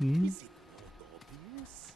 Hmm? Is it not obvious?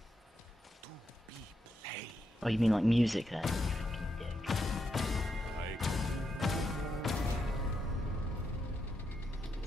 To be played. Oh, you mean like music then? you fucking dick.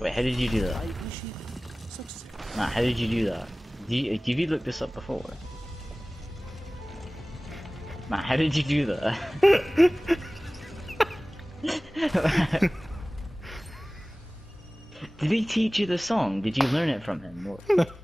I, Wait, how did you do that? I wish it success. Matt, how did you do that? Did you, have you looked this up before? Matt, how did you do that? did he teach you the song? Did you learn it from him?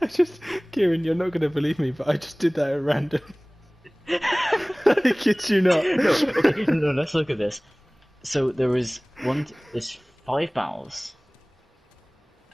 I just, Kieran, you're not gonna believe me, but I just did that at random. I kid you not. no, okay, no, let's look at this. So there was one, there's five battles,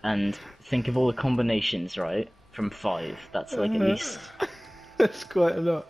and think of all the combinations, right? From five, that's like at least That's quite a lot.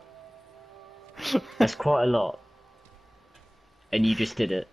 that's quite a lot. And you just did it.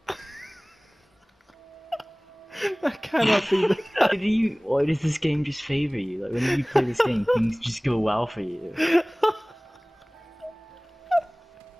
That cannot be the. Why do you? Why does this game just favor you? Like whenever you play this game, things just go well for you.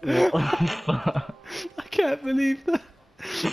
What the fuck? I can't believe that.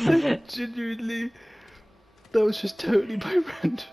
That Genuinely. That was just totally by random.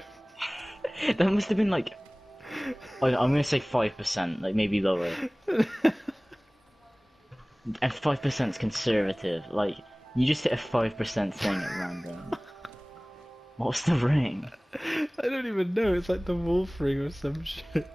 That must have been like. I- I'm gonna say five percent, like maybe lower. And five percent is conservative. Like you just hit a five percent thing at random. What's the ring? I don't even know. It's like the wolf ring or some shit.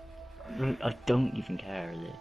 I don't even care. Really.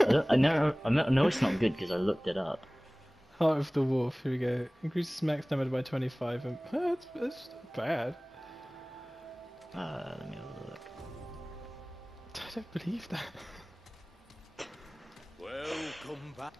I, don't, I know. I know- it's not good because I looked it up. Heart of the wolf. Here we go. Increases max damage by 25. And oh, that's, that's not bad. Uh, let me have a look. I don't believe that. Welcome back.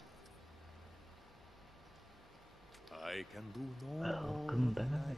I can do no Welcome more. back.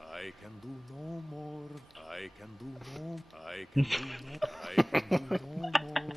I can do no more. I can do no. I can do no. I can do no more.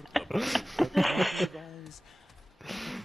The best advice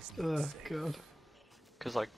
is not Oh god. Because like,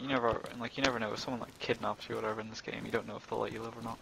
you never like you never know if someone like kidnaps you or whatever in this game. You don't know if they'll let you live or not.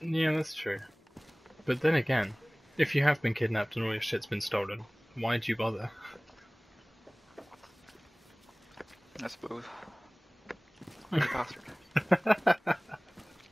Yeah, that's true. But then again, if you have been kidnapped and all your shit's been stolen, why'd you bother? I suppose. Bastard.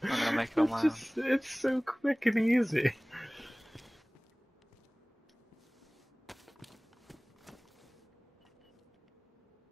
I'm gonna make it on my own. It's so quick and easy.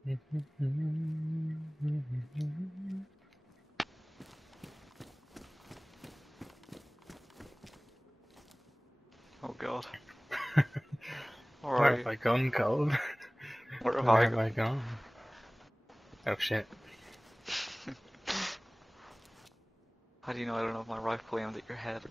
Oh god. Where Alright, have I gone, Cold? where have I gone? Oh shit. How do you know I don't have my rifle aimed at your head?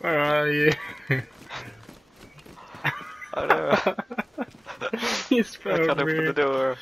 Where are you? I know. you I can't open the door.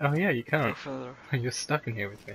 Oh yeah, you can't. Open the door. You're stuck in here with me.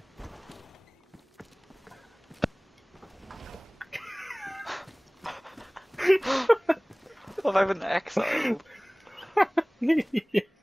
Well, I've been exiled.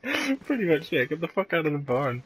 Pretty much, yeah. Get the fuck out of the barn.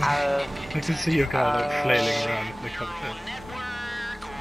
Uh, I can see your car like flailing around the cockpit.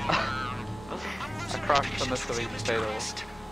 I crashed on this delete potato.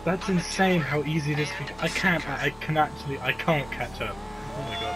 That's insane how easy it is. To... I can't. I, I can actually. I can't catch up. Oh my god.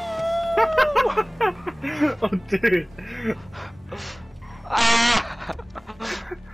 oh dude. Ah!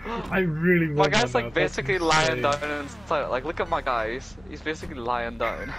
I really want My guy's one like now, that's basically lying insane. down inside. Like, look at my guys. He's basically lying down.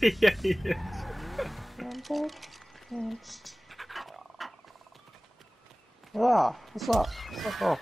yeah, he is. Ah, what's up? Oh,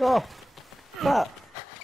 oh, that,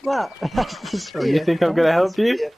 that. Oh, you think I'm gonna help you?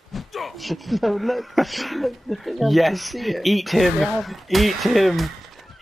no, look, look, the Yes. can see it. Eat him. Yeah. Eat him.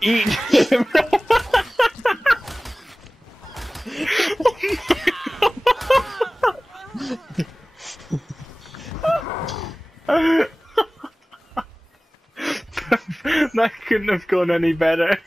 Eat him. that couldn't have gone any better.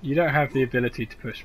you don't have the ability to push.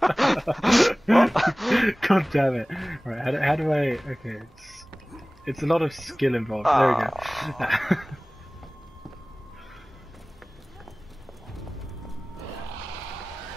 God damn it! Right, how do, how do I? Okay, it's it's a lot of skill involved. There we go. Ah.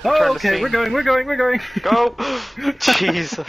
oh, the okay, we're going, we're going, we're going. Go! Jesus.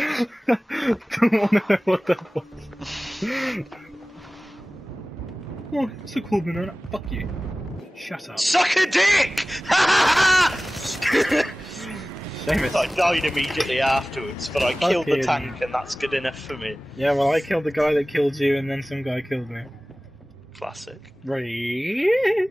Don't wanna know what that was. Oh, it's a cool banana. Fuck you. Shut up. Suck a dick! Ha Seamus. I died immediately afterwards, but I killed the Fucking- tank, and that's good enough for me. Yeah, well, I killed the guy that killed you, and then some guy killed me. Classic. Right.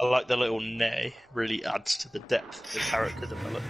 I like the little neigh. Really adds to the depth of the character development.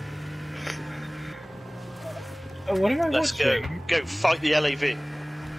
Oh, what am I Let's go. watching? Go fight the LAV.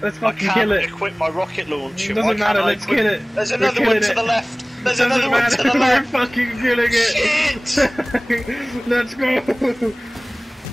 Let's I fucking can't kill it. equip my rocket launcher. It doesn't matter, let's equip- kill it. There's another one killing to the left. There's Doesn't another one to the We're left. fucking killing it. Shit! Let's go.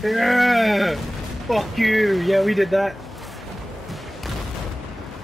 Yeah. Fuck you. Yeah, we did that.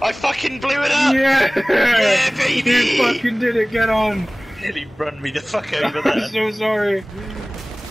I fucking blew it up! Yeah. Yeah, baby. You fucking did it. Get on. Nearly run me the fuck over there. I'm so sorry.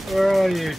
Where are you?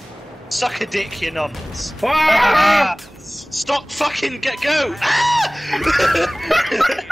Suck a dick, you nonce. Ah! Stop fucking get go! Ah!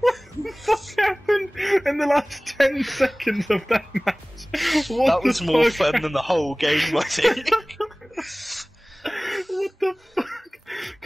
what the fuck happened in the last 10 seconds of that match? What that was more fuck? fun than the whole game, I think.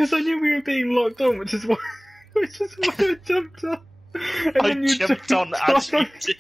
Because I knew we were being locked on, which is why, which is why I jumped on. And I then you jumped on as you did.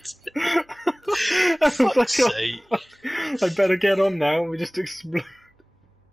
I like, oh. I better get on now. We just explode.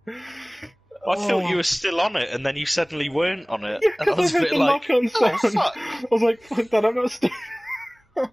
I thought you oh. were still on it, and then you suddenly weren't on it. Yeah, and I was I a bit the like, oh. I was like, fuck that, I'm not staying.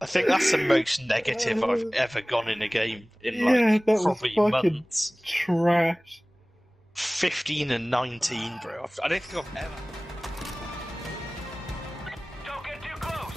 I think that's the most negative I've uh, ever gone in a game in Yeah, like that was probably months. Trash. 15 and 19, bro. I've- don't think I've ever. Don't get too close.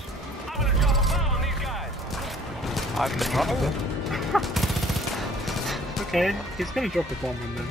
I'm gonna drop a bomb on these guys. I've been running. Okay, he's gonna drop a bomb on them.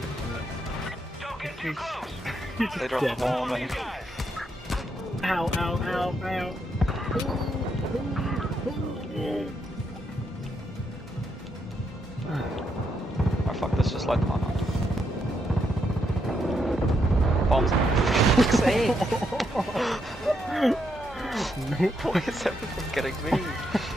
Don't get too close. He's just They dropped a bomb on me. Guys. Ow, ow, ow, ow. Bombs. Fuck's sake. Why is everything getting me?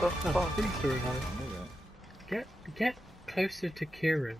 the fuck? Thanks for reminding me that. Get, get closer to Kieran.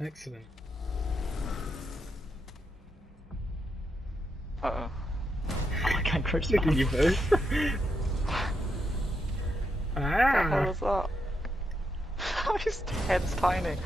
Excellent. Uh oh. I can't crouch Look at down. you both. What the hell ah. was that? His head's tiny.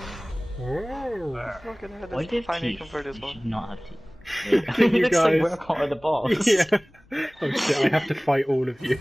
Whoa. Fucking head Why is do you have teeth? compared to his You should not have teeth. at you guys. like we're part of the boss. Yeah. Oh shit, I have to fight all of you.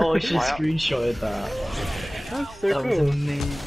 Oh, I should Why- screenshotted that. That's so That was cool. amazing.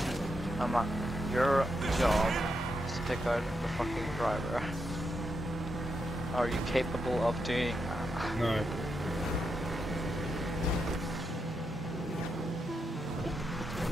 Emma, your job is to pick out the fucking driver. Are you capable of doing that? No.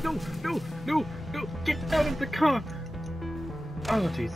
No, no, no, no, get out of the car! Oh, jeez.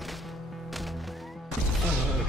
Oh.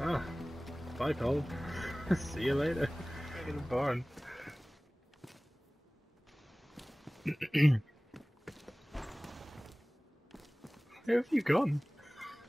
Ah, bye, Cole. See you later. In the barn. Where have you gone?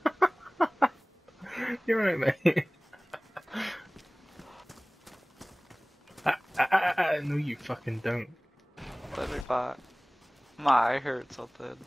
You're right, mate. ah, ah, ah, no, you fucking don't. Let me back. My, I heard something.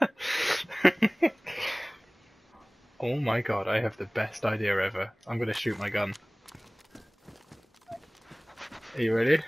oh my god, I have the best idea ever. I'm gonna shoot my gun. Are you ready?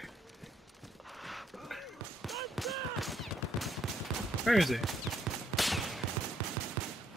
Where is he?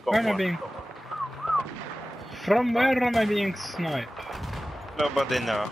Where am I being? From where am I being sniped? Nobody know.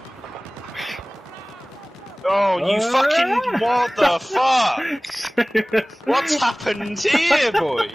Oh, you Ah! fucking what the fuck? What's happened here, boy?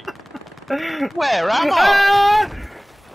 Where am I? Ah!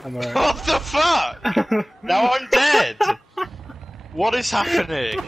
I'm alright. What the fuck? Now I'm dead. What is happening?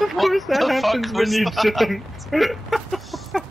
of course that happens when you that? jump.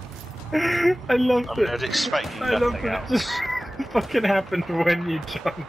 I love it. not expecting I love nothing it. else. Just fucking happened when you jumped.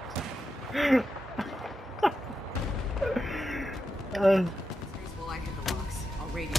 Uh, Well, I hit the rocks. I'll radio.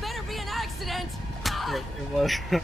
Better be an accident! it, it was.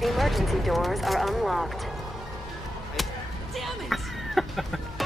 Emergency doors are unlocked. Damn it!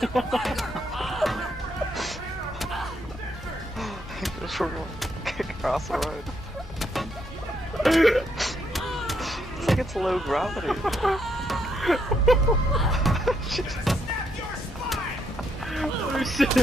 Just across the road. it's like it's low gravity. Oh shit!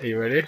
Are you ready?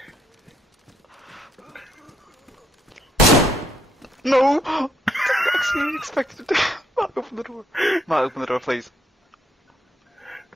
No! Didn't actually expect it to Matt, open the door. Matt, open the door, please.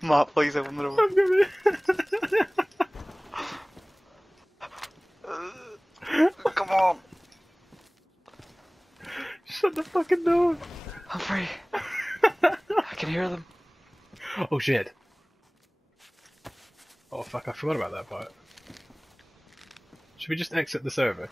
Matt, please open the door. I'm gonna... Oh, come on! Shut the fucking door! I'm free. I can hear them. Oh shit. Oh fuck, I forgot about that part. Should we just exit the server?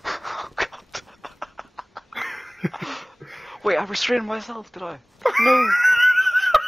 Wait, I restrained myself, did I? No!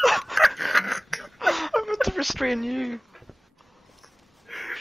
I meant to restrain you.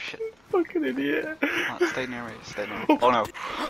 Shit. Fucking idiot. Matt, stay near me, stay near me. Oh no.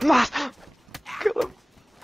Matt! Kill him!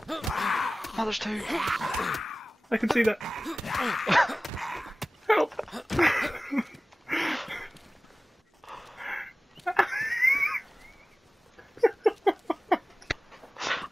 Matt, there's two. I can see that. Help!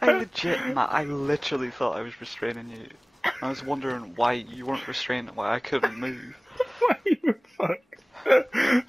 I legit, Matt, I literally thought I was restraining you. I was wondering why you weren't restrained and why I couldn't move. Why you fucked?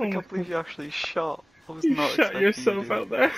I can't believe you actually shot. I was You not shut expecting you yourself out there.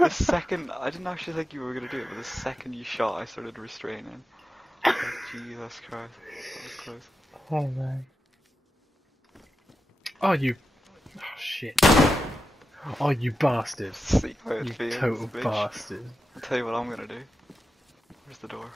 The second, I didn't actually think you were gonna do it, but the second you shot, I started restraining. Like, Jesus Christ, that was close. Oh man. Oh you. Oh shit. Oh you bastard. See how it You total bitch. bastard. I'll tell you what I'm gonna do. Where's the door?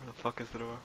Where the fuck is the door?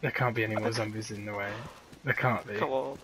There can't be any more zombies in the way. There can't be. Come on.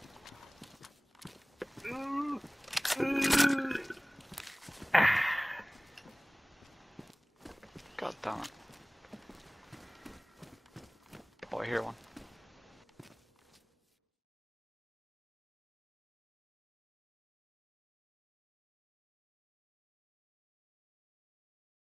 Ah. God damn it. Oh, I hear one.